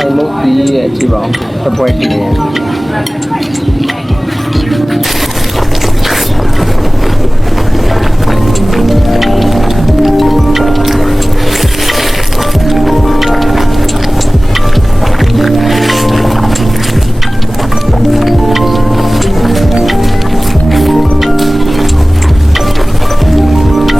ခိုင်မုတ်ပြီးရဲ့ကြည့်ပါဦးတပွဲကလေးဟ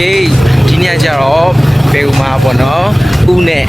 ရေဒီညကျတော့ဘယ်ဥမာပေါ့နော်ဥနဲ့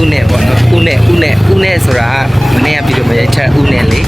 ဥနဲ့ပေါ့နော်ဥနဲ့ဥနဲ့ဥနဲ့ဆိုတာမနေ့ကပြီးတော့မရိုက်ချက်ဥနဲ့လေ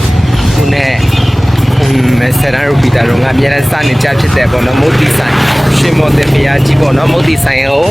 ဥနဲ့မဆရာရူပီတာရောငါအများနဲ့စနေကြဖြစ်တယ်ပေါ့နော်မုတ်တီဆိုင်ရှင်မော်တင်ဖျားကြီးပေါ့နော်မုတ်တီဆိုင်ကို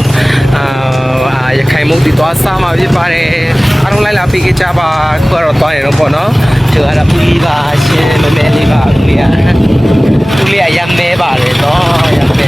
အာရခိုင်မုတ်တီသွားစားမှာဖြစ်ပါတယ်အားလုံးလိုက်လာပေးကြပါခုကတော့သွားနေတော့ပေါ့နော်သူကတော့ပူလီပါရှင်မမဲလေးပါဦးလေးကဦးလေးကရမ်းမဲပါတယ်တော့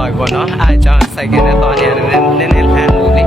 သွားပြီပေါ့နော်အဲအကြောင်းစိုက်ကနဲ့သွားနေရတယ်နည်းနည်းလှမ်းလို့လေ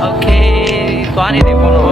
โอเคသွားနေတယ်ပေါ့နော်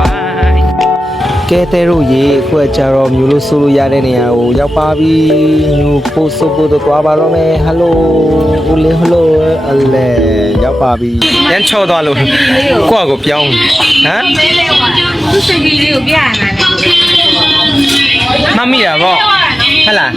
ဘိုင်ကဲတဲ့တို့ရေအခုကကြတော့မျိုးလို့ဆိုလို့ရတဲ့နေရာကိုရောက်ပါပြီညိုပို့ဆိုပို့တော့သွားပါတော့မယ်ဟယ်လိုဦးလေးဟယ်လိုအလဲရောက်ပါပြီရန်ချောသွားလို့ကိုယ့်အကိုပြောင်းဟမ် သူစိတ်ကလေးကိုပြရနာတယ် မမီရပေါ့ဟဟလား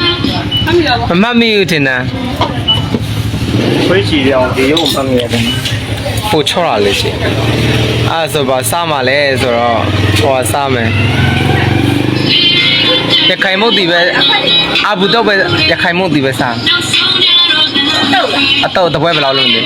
မမီတော့ မမမီဦးတင်တာ ခွေးချီတောင်ဒီရုံမှတ်မိရတယ်ပိုချောတာလေရှင်အဲ့ဆိုပါစားမလဲဆိုတော့ဟိုကစားမယ်ရခိုင်မုတ်တီပဲအဘူတော့ပဲရခိုင်မုတ်တီပဲစားအတော့တပွဲဘယ်လောက်လုံးလဲ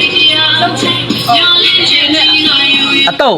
အတော့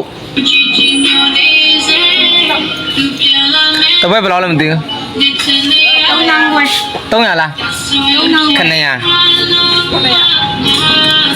တပွဲဘယ်လောက်လဲမသိဘူး တောင်းနောင်းဝဲ300လားတောင်းနောင်းခဏရ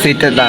စေးတက်တာ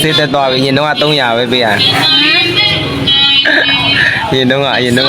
စေးတက်သွားပြီရင်တော့300ပဲပေးရရင်တော့အရင်တော့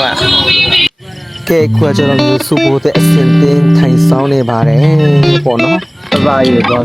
ကဲခွာကြတော့မျိုးစုဖို့တဲ့အစင်တင်းထိုင်ဆောင်နေပါတယ်ပေါ့နော်အပါရေတော့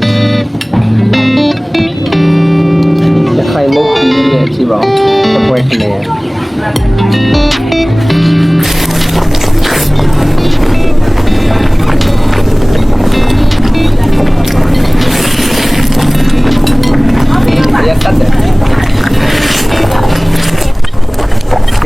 ရခိုင်မုတ်ပြီးရဲ့ကြည့်ပါဦးတပွဲကလေး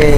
ကဲ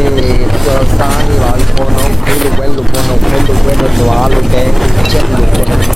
တော့စားနေပါလို့ပေါ်တော့ခေလိုပဲလို့ပေါ်တော့ခေလိုပဲတော့သွားလို့ပဲချက်လို့ပေါ်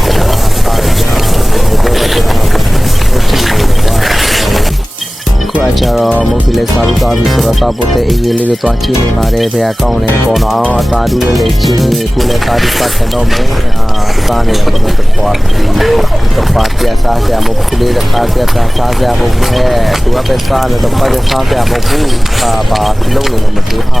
ခုအကြတော့မုတ်တီလေးစားပြီးသွားပြီဆိုတော့တောက်ဖို့တဲ့အေးလေးလေးတွေသွားချင်းနေပါတယ်ဘယ်အကောင့်လဲပေါ့နော်အသာတူလေးလေးချင်းကြီးခုလည်းစားပြီးပတ်တယ်တော့မယ်အာစားနေတော့တော့တော့ပြီးတော့ပါပြစားကြမုတ်ကလေးတစ်ခါပြစားစားကြမုတ်နဲ့သူကပဲစားတယ်တော့ပါကြစားကြမုတ်ဘူးအာပါလုံးနေမတူဟာ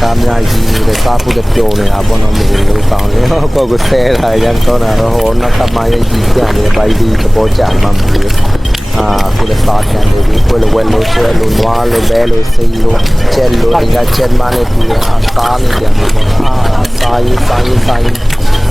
ကားများကြီးနေတဲ့စားဖို့တဲ့ပြုံနေတာပေါ့နော်မြေလို့ကောင်းတယ်ကိုကိုဆဲလာရမ်းတော့တော့ဟိုနောက်ကမှရဲ့ကြီးကြနေပါဒီသဘောကျမှမလို့ အာကိုလည်းစားတယ်လို့ဒီကိုလည်းဝယ်လို့ဆွဲလို့နွားလို့ဘဲလို့စိတ်လို့ချက်လို့ဒီကချက်မနဲ့ပြီးအာစားနေတယ်ပေါ့အာစားရေးစားရေးစားရေး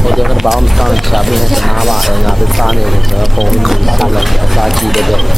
ဟိုကျတော့ဘာမှမစားချဘူးနဲ့စားပါတယ်ငါပဲစားနေတယ်ဆိုတော့ပုံမှန်စားလိုက်အစားကြည့်တဲ့ပေါ့နော်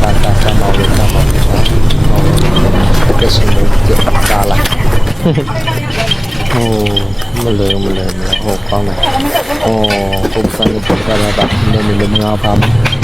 စားစားစားမောင်းလို့စားမောင်းလို့စားကဲရှင်လို့စားလိုက်โอ้ မလဲမလဲမလဲဟောကောင်းတယ်။အော်ပုံစံနဲ့ပုံစံနဲ့ပါနေနေလို့ငါပါ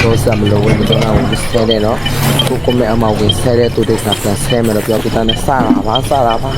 တော့စမလို့ဝင်တော့ငါဝင်ဆဲတယ်နော်။ကိုကမဲအမဝင်ဆဲတဲ့သူတွေကပြန်ဆဲမယ်လို့ပြောပြတာနဲ့စားတာပါစားတာပါ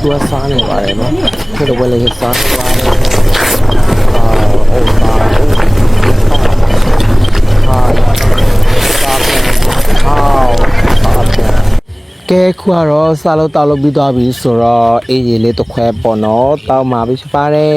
သူကစားနေပါတယ်နော်။ဒီလိုဝယ်လေးစားနေပါတယ်။အာအိုးပါအိုးဟာစားပြန်ဟာစားပြန် ကဲခုကတော့စားလို့တောက်လို့ပြီးသွားပြီဆိုတော့အေးကြီးလေးတစ်ခွဲပေါ့နော်တောက်မှာပြီဖြစ်ပါတယ်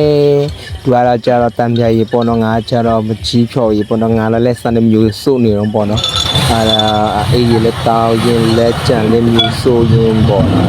သူကတော့ကြတော့တံပြားကြီးပေါ့နော်ငါကြတော့မကြီးဖြော်ကြီးပေါ့နော်ငါလည်းလက်စတဲ့မျိုးစုနေတော့ပေါ့နော်အဲဒါအေးကြီးလေးတောက်ရင်လက်ကြံလေးမျိုးစုရင်ပေါ့နော်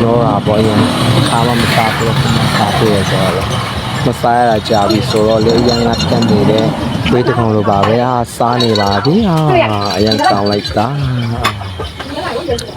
ပြောတာပေါ့ရင်ခါမှမစားဘူးခါစားပြရဆိုတော့မစားရတာကြာပြီဆိုတော့လေအရင်ကကတ်နေတဲ့ဝေးတစ်ကောင်လိုပါပဲဟာစားနေပါပြီဟာအရင်ကောင်းလိုက်တာ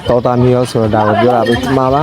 တော်တာမျိုးဆိုတော့ဒါကိုပြောတာပဲမှာပါ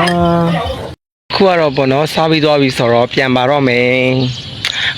ခုကတော့ပေါ့နော်စားပြီးသွားပြီဆိုတော့ပြန်ပါတော့မယ်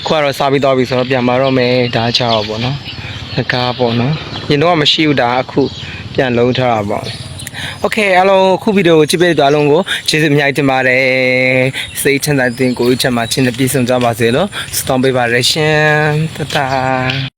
ခုကတော့စားပြီးသွားပြီဆိုတော့ပြန်ပါတော့မယ်ဒါချတော့ပေါ့နော်ငကားပေါ့နော်ရင်တော့မရှိဘူးဒါအခုပြန်လုံးထားတာပေါ့ โอเคအားလုံးအခုဗီဒီယိုကိုကြည့်ပေးတဲ့အားလုံးကိုကျေးဇူးအများကြီးတင်ပါတယ်စိတ်ချမ်းသာတဲ့ကိုယ်ချမ်းသာခြင်းနဲ့ပြည့်စုံကြပါစေလို့ဆုတောင်းပေးပါရရှင်တတာ